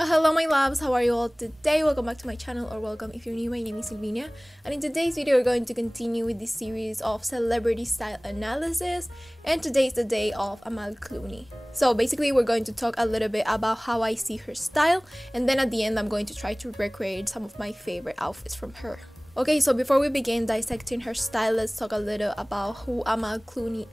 Well, hello my loves, how are you all today? Welcome back to my channel or welcome if you're new, my name is Silvina and in today's video we're going to continue with this series of celebrity style analysis and today is the day of Amal Clooney. So basically we're going to talk a little bit about how I see her style and then at the end I'm going to try to recreate some of my favorite outfits from her. Okay, so before we begin dissecting her style, let's talk a little about who Amal Clooney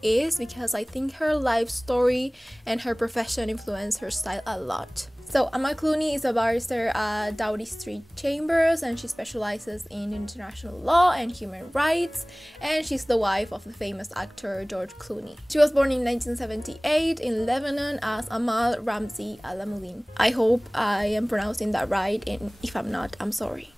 is because I think her life story and her profession influence her style a lot. So Amal Clooney is a barrister at Doughty Street Chambers and she specializes in international law and human rights and she's the wife of the famous actor George Clooney. She was born in 1978 in Lebanon as Amal Ramzi Alamoulin. I hope I am pronouncing that right and if I'm not, I'm sorry.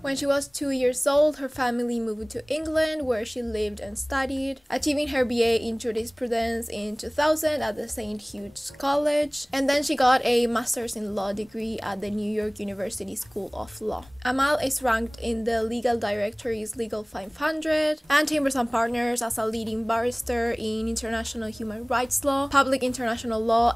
When she was two years old, her family moved to England where she lived and studied, achieving her BA in jurisprudence in 2000 at the St. Hugh's College, and then she got a master's in law degree at the New York University School of Law. Amal is ranked in the legal directory's Legal 500 and Chambers and Partners as a leading barrister in international human rights law, public international law,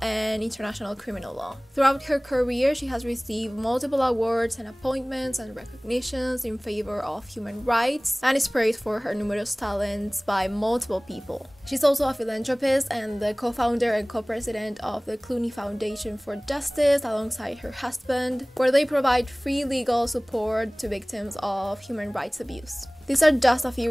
and international criminal law. Throughout her career, she has received multiple awards and appointments and recognition in favor of human rights and is praised for her numerous talents by multiple people. She's also a philanthropist and the co-founder and co-president of the Clooney Foundation for Justice alongside her husband, where they provide free legal support to victims of human rights abuse. These are just a few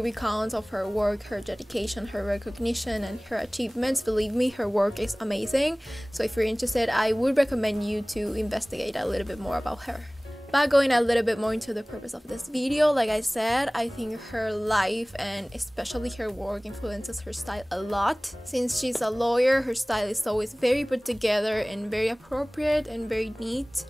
recounts of her work, her dedication, her recognition, and her achievements. Believe me, her work is amazing. So if you're interested, I would recommend you to investigate a little bit more about her. But going a little bit more into the purpose of this video, like I said, I think her life and especially her work influences her style a lot. Since she's a lawyer, her style is always very put together and very appropriate and very neat.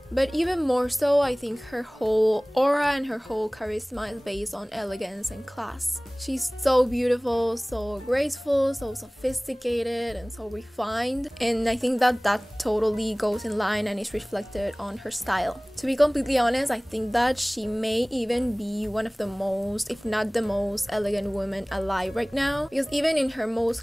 But even more so, I think her whole aura and her whole charisma is based on elegance and class. She's so beautiful, so graceful, so sophisticated, and so refined. And I think that that totally goes in line and is reflected on her style. To be completely honest, I think that she may even be one of the most, if not the most, elegant women alive right now. Because even in her most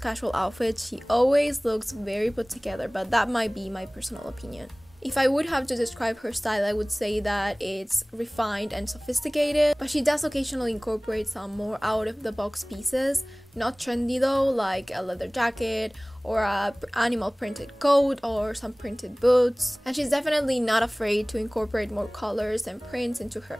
casual outfits, she always looks very put together, but that might be my personal opinion. If I would have to describe her style, I would say that it's refined and sophisticated, but she does occasionally incorporate some more out of the box pieces. Not trendy though, like a leather jacket or a animal printed coat or some printed boots. And she's definitely not afraid to incorporate more colors and prints into her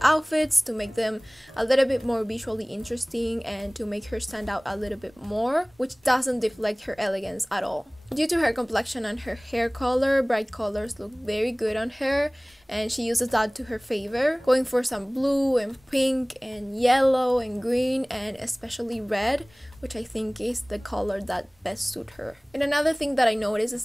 outfits to make them a little bit more visually interesting and to make her stand out a little bit more, which doesn't deflect her elegance at all. Due to her complexion and her hair color, bright colors look very good on her and she uses that to her favor, going for some blue and pink and yellow and green and especially red, which I think is the color that best suit her. And another thing that I notice is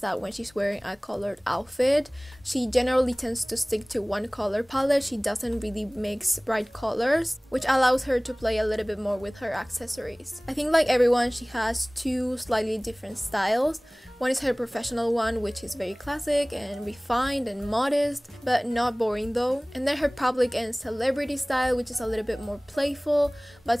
that when she's wearing a colored outfit, she generally tends to stick to one color palette. She doesn't really mix bright colors, which allows her to play a little bit more with her accessories. I think like everyone, she has two slightly different styles. One is her professional one, which is very classic and refined and modest, but not boring though. And then her public and celebrity style, which is a little bit more playful, but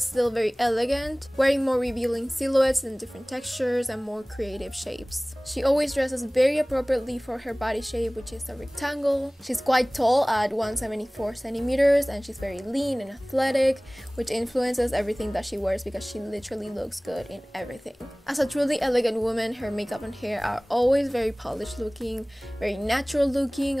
still very elegant, wearing more revealing silhouettes and different textures and more creative shapes. She always dresses very appropriately for her body shape, which is a rectangle. She's quite tall at 174 centimeters and she's very lean and athletic, which influences everything that she wears because she literally looks good in everything. As a truly elegant woman, her makeup and hair are always very polished looking, very natural looking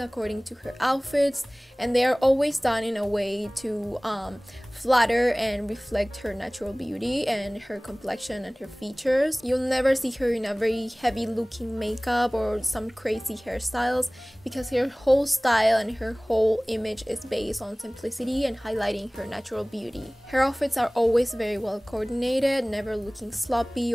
according to her outfits, and they are always done in a way to um, flatter and reflect her natural beauty and her complexion and her features. You'll never see her in a very heavy looking makeup or some crazy hairstyles because her whole style and her whole image is based on simplicity and highlighting her natural beauty. Her outfits are always very well coordinated, never looking sloppy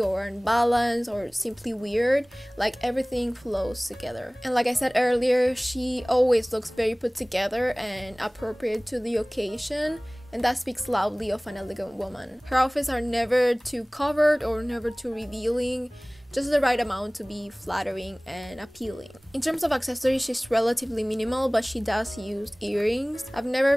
or unbalanced or simply weird, like everything flows together. And like I said earlier, she always looks very put together and appropriate to the occasion and that speaks loudly of an elegant woman. Her outfits are never too covered or never too revealing, just the right amount to be flattering and appealing. In terms of accessories, she's relatively minimal, but she does use earrings. I've never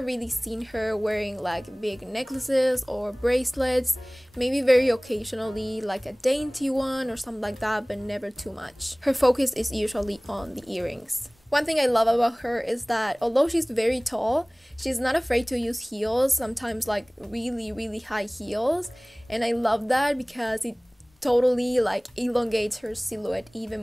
really seen her wearing like big necklaces or bracelets, maybe very occasionally like a dainty one or something like that, but never too much. Her focus is usually on the earrings. One thing I love about her is that although she's very tall, she's not afraid to use heels, sometimes like really, really high heels. And I love that because it totally like elongate her silhouette even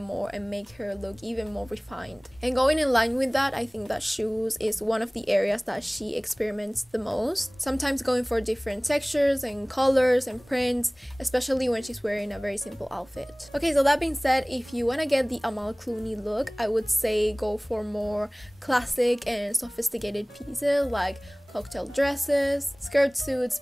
more and make her look even more refined. And going in line with that, I think that shoes is one of the areas that she experiments the most. Sometimes going for different textures and colors and prints, especially when she's wearing a very simple outfit. Okay, so that being said, if you want to get the Amal Clooney look, I would say go for more classic and sophisticated pieces like cocktail dresses, skirt suits,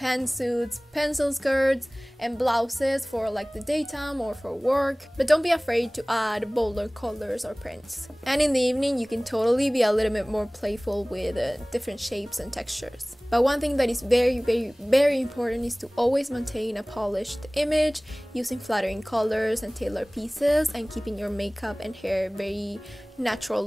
pantsuits, pencil skirts, and blouses for like the daytime or for work. But don't be afraid to add bolder colors or prints. And in the evening, you can totally be a little bit more playful with uh, different shapes and textures. But one thing that is very, very, very important is to always maintain a polished image using flattering colors and tailored pieces and keeping your makeup and hair very natural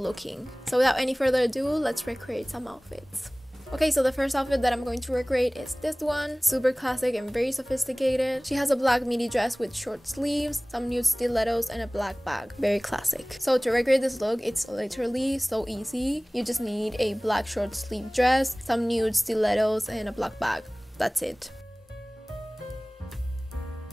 looking. So without any further ado, let's recreate some outfits. Okay, so the first outfit that I'm going to recreate is this one. Super classic and very sophisticated. She has a black midi dress with short sleeves, some nude stilettos, and a black bag. Very classic. So to recreate this look, it's literally so easy. You just need a black short sleeve dress, some nude stilettos, and a black bag. That's it.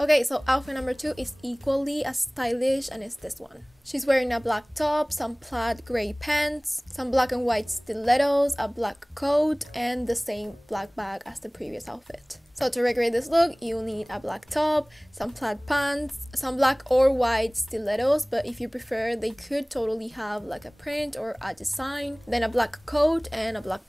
Okay, so outfit number two is equally as stylish and it's this one. She's wearing a black top, some plaid gray pants, some black and white stilettos, a black coat, and the same black bag as the previous outfit. So to recreate this look, you'll need a black top, some plaid pants, some black or white stilettos, but if you prefer, they could totally have like a print or a design, then a black coat and a black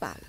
bag.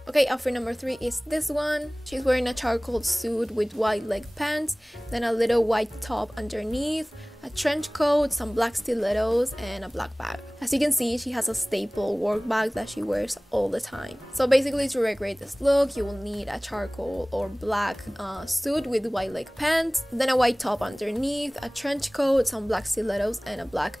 Okay, outfit number three is this one. She's wearing a charcoal suit with white leg pants, then a little white top underneath, a trench coat, some black stilettos, and a black bag. As you can see, she has a staple work bag that she wears all the time. So basically to recreate this look, you will need a charcoal or black uh, suit with white leg pants, then a white top underneath, a trench coat, some black stilettos, and a black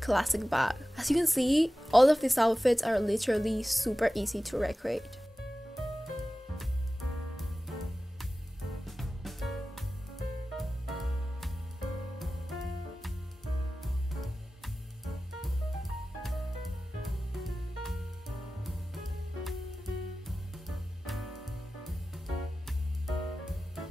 classic bag. As you can see, all of these outfits are literally super easy to recreate.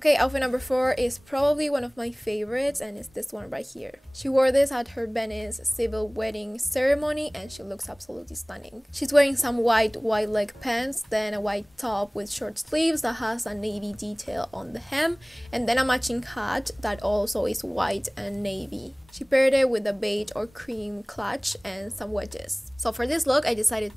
Okay, outfit number four is probably one of my favorites and it's this one right here. She wore this at her Venice civil wedding ceremony and she looks absolutely stunning. She's wearing some white wide leg pants, then a white top with short sleeves that has a navy detail on the hem, and then a matching hat that also is white and navy. She paired it with a beige or cream clutch and some wedges. So for this look, I decided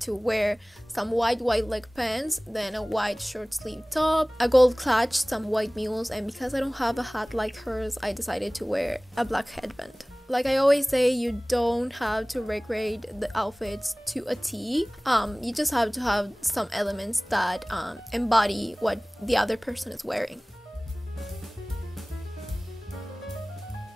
to wear some white white leg pants, then a white short sleeve top, a gold clutch, some white and because I don't have a hat like hers, I decided to wear a black headband like I always say, you don't have to recreate the outfits to a T. Um, you just have to have some elements that um, embody what the other person is wearing.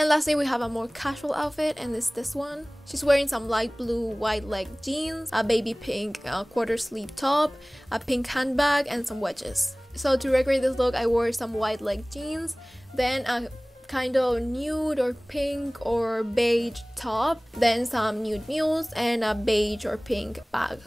And lastly, we have a more casual outfit and it's this one. She's wearing some light blue wide leg jeans, a baby pink uh, quarter sleeve top, a pink handbag, and some wedges. So to recreate this look, I wore some white leg jeans, then a kind of nude or pink or beige top, then some nude mules, and a beige or pink bag.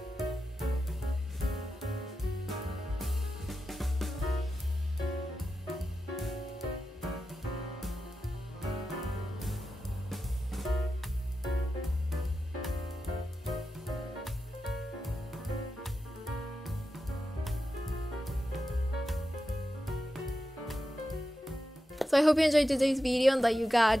So I hope you enjoyed today's video and that you got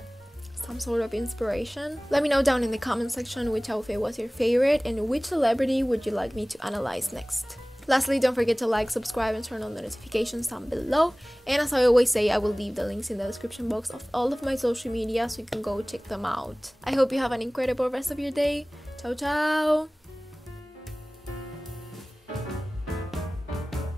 some sort of inspiration. Let me know down in the comment section which outfit was your favorite and which celebrity would you like me to analyze next. Lastly, don't forget to like, subscribe, and turn on the notifications down below. And as I always say, I will leave the links in the description box of all of my social media so you can go check them out. I hope you have an incredible rest of your day. Ciao, ciao!